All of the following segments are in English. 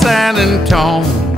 San Antonio.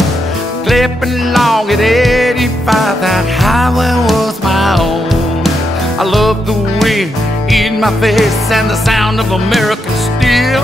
Clipping along at 85, that highway was my own. I love the wind in my face and the sound of American steel.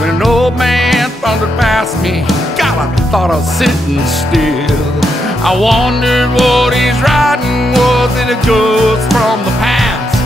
When an old man thundered past me, God, I thought I was sitting still. I wondered what he's riding was. It a ghost from the past?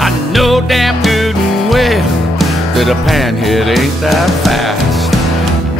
I know damn good and well that a panhead ain't that fast.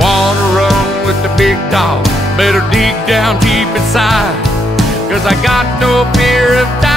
Wanna run with the big dog? Better dig down deep inside. Cause I got no fear of dying.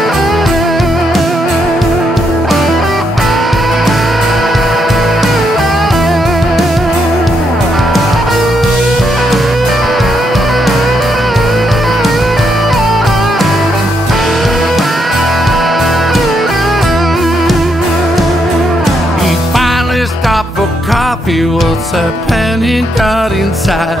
Stopped for coffee. What's that penny got inside?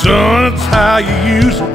Son, it's how you use it.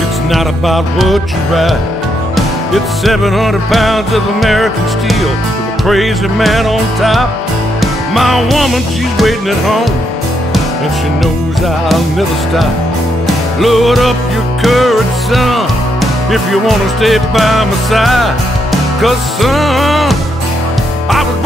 It's not about what you ride. It's 700 pounds of American steel with a crazy man on top. My woman, she's waiting at home, and she knows I'll never stop. Load up your courage, son, if you want to stay by my side. Cause, son, I was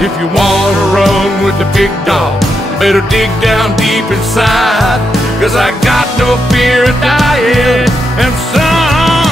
If you want to run with the big dog, better dig down deep inside. Cause I got no fear of dying. And son,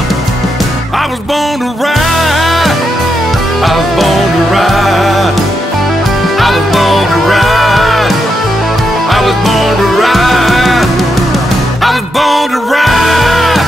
I was born to ride. I was born to ride. I was born to ride. I was born to ride. I was born to ride.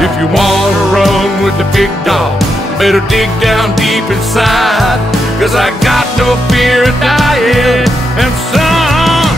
If you wanna run with the big dog, better dig down deep inside. Cause I got no fear of dying. And son,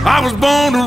I was born to